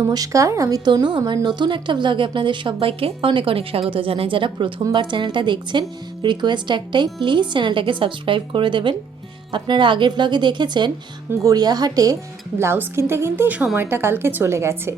নমস্কার, আমি তনু। আমার নতুন একটা ব্লগে আপনাদের সবাইকে অনেক অনেক স্বাগত জানাই। যারা প্রথমবার চ্যানেলটা দেখছেন রিকোয়েস্ট একটাই প্লিজ চ্যানেলটাকে সাবস্ক্রাইব করে দেবেন। আপনারা আগের ব্লগে দেখেছেন, গড়িয়াহাটে ব্লাউজ কিনতে কিনতেই সময়টা কালকে চলে গেছে।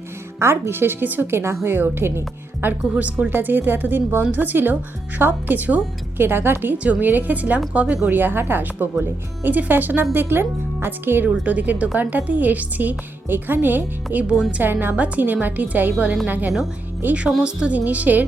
আর বিশেষ কিছু কেনা হয়ে ওঠেনি। আর কুহুর স্কুলটা যেহেতু এতদিন বন্ধ ছিল, সব কিছু কেনাকাটি জমিয়ে রেখেছিলাম কবে গড়িয়াহাট আসব বলে। এই যে ফ্যাশন আপ দেখলেন, আজকে এর উল্টো দিকের দোকানটাতেই এসছি। এখানে এই বোন চায়না বা চিনেমাটি যাই বলেন না কেন, এই সমস্ত জিনিসের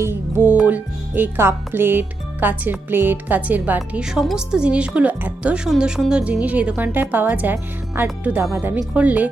এই বোল, এই কাপ প্লেট, কাচের প্লেট, কাচের বাটি, সমস্ত জিনিসগুলো এত সুন্দর সুন্দর জিনিস এই দোকানটায় পাওয়া যায়। আর একটু দামাদামি করলে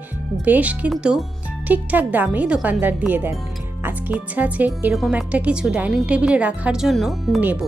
বেশ কিন্তু ঠিকঠাক দামেই দোকানদার দিয়ে দেন। আজকে ইচ্ছা আছে এরকম একটা কিছু ডাইনিং টেবিলে রাখার জন্য নেব।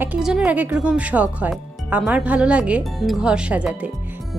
এক একজনের এক এক রকম শখ হয়। আমার ভালো লাগে ঘর সাজাতে।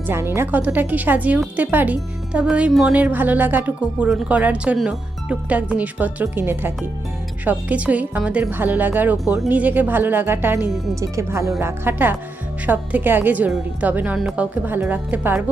জানি না কতটা কি সাজিয়ে উঠতে পারি, তবে ওই মনের ভালো লাগাটুকু পূরণ করার জন্য টুকটাক জিনিসপত্র কিনে থাকি। সব কিছুই আমাদের ভালো লাগার ওপর, নিজেকে ভালো লাগাটা নিজেকে ভালো রাখাটা সব থেকে আগে জরুরি। তবে না অন্য কাউকে ভালো রাখতে পারব?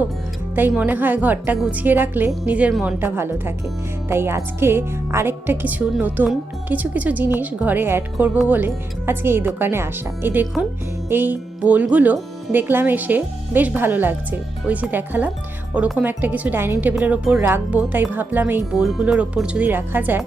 তাই মনে হয় ঘরটা গুছিয়ে রাখলে নিজের মনটা ভালো থাকে। তাই আজকে আরেকটা কিছু নতুন, কিছু কিছু জিনিস ঘরে অ্যাড করব বলে আজকে এই দোকানে আসা। এই দেখুন, এই বোলগুলো দেখলাম এসে বেশ ভালো লাগছে। ওই যে দেখালাম, ওরকম একটা কিছু ডাইনিং টেবিলের ওপর রাখব, তাই ভাবলাম এই বোলগুলোর ওপর যদি রাখা যায়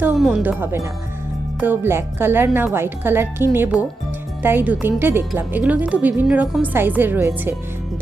তো মন্দ হবে না। তো ব্ল্যাক কালার না হোয়াইট কালার কি নেব? তাই দু তিনটে দেখলাম। এগুলো কিন্তু বিভিন্ন রকম সাইজের রয়েছে।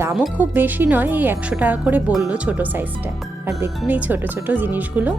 দামও খুব বেশি নয়, এই একশো টাকা করে বলল ছোট সাইজটা আর দেখুন এই ছোট ছোট জিনিসগুলো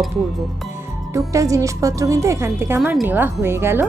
অপূর্ব। টুকটাক জিনিসপত্র কিন্তু এখান থেকে আমার নেওয়া হয়ে গেল।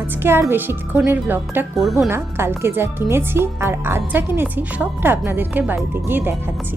আজকে আর বেশিক্ষণের ব্লগটা করব না। কালকে যা কিনেছি আর আজ যা কিনেছি সবটা আপনাদেরকে বাড়িতে গিয়ে দেখাচ্ছি।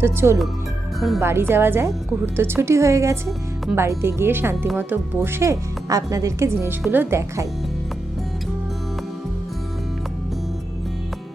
তো চলুন, এখন বাড়ি যাওয়া যায়। কুহুর তো ছুটি হয়ে গেছে। বাড়িতে গিয়ে শান্তিমতো বসে আপনাদেরকে জিনিসগুলো দেখাই।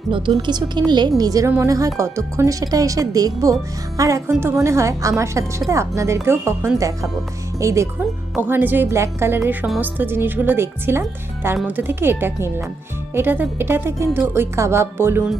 নতুন কিছু কিনলে নিজেরও মনে হয় কতক্ষণে সেটা এসে দেখব, আর এখন তো মনে হয় আমার সাথে সাথে আপনাদেরকেও কখন দেখাবো। এই দেখুন, ওখানে যে ব্ল্যাক কালারের সমস্ত জিনিসগুলো দেখছিলাম, তার মধ্যে থেকে এটা কিনলাম। এটাতে এটাতে কিন্তু ওই কাবাব বলুন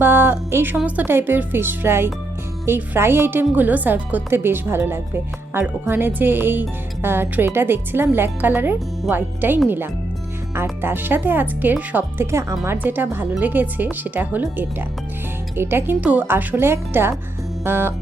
বা এই সমস্ত টাইপের ফিশ ফ্রাই এই ফ্রাই আইটেমগুলো সার্ভ করতে বেশ ভালো লাগবে। আর ওখানে যে এই ট্রেটা দেখছিলাম ব্ল্যাক কালারের হোয়াইটটাই নিলাম। আর তার সাথে আজকের সব থেকে আমার যেটা ভালো লেগেছে সেটা হলো এটা। এটা কিন্তু আসলে একটা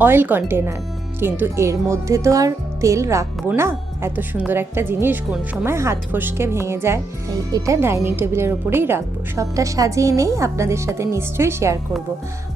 অয়েল কন্টেনার কিন্তু এর মধ্যে তো আর তেল রাখব না। এত সুন্দর একটা জিনিস কোন সময় হাত ফসকে ভেঙে যায়। এই এটা ডাইনিং টেবিলের ওপরেই রাখব। সবটা সাজিয়ে নেই আপনাদের সাথে নিশ্চয়ই শেয়ার করব।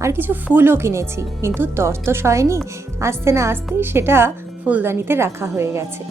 আর কিছু ফুলও কিনেছি, কিন্তু তর তো সয়নি। আসতে না আসতেই সেটা ফুলদানিতে রাখা হয়ে গেছে।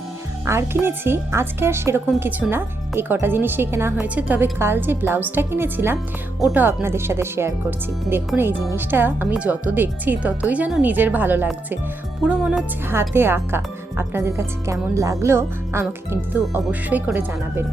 আর কিনেছি, আজকে আর সেরকম কিছু না। এই কটা জিনিসই কেনা হয়েছে, তবে কাল যে ব্লাউজটা কিনেছিলাম, ওটাও আপনাদের সাথে শেয়ার করছি। দেখুন, এই জিনিসটা আমি যত দেখছি, ততই যেন নিজের ভালো লাগছে। পুরো মনে হচ্ছে হাতে আঁকা। আপনাদের কাছে কেমন লাগল, আমাকে কিন্তু অবশ্যই করে জানাবেন।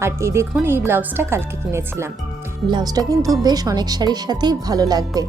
আর এই দেখুন, এই ব্লাউজটা কালকে কিনেছিলাম। ব্লাউজটা কিন্তু বেশ অনেক শাড়ির সাথেই ভালো লাগবে।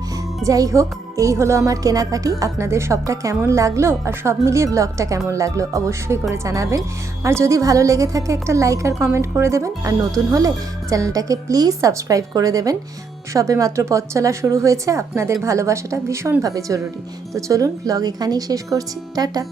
যাই হোক, এই হলো আমার কেনাকাটি। আপনাদের সবটা কেমন লাগল আর সব মিলিয়ে ব্লগটা কেমন লাগল অবশ্যই করে জানাবেন। আর যদি ভালো লেগে থাকে একটা লাইক আর কমেন্ট করে দেবেন। আর নতুন হলে চ্যানেলটাকে প্লিজ সাবস্ক্রাইব করে দেবেন। সবে মাত্র পথ চলা শুরু হয়েছে। আপনাদের ভালোবাসাটা ভীষণভাবে জরুরি। তো চলুন ব্লগ এখানেই শেষ করছি। টাটা।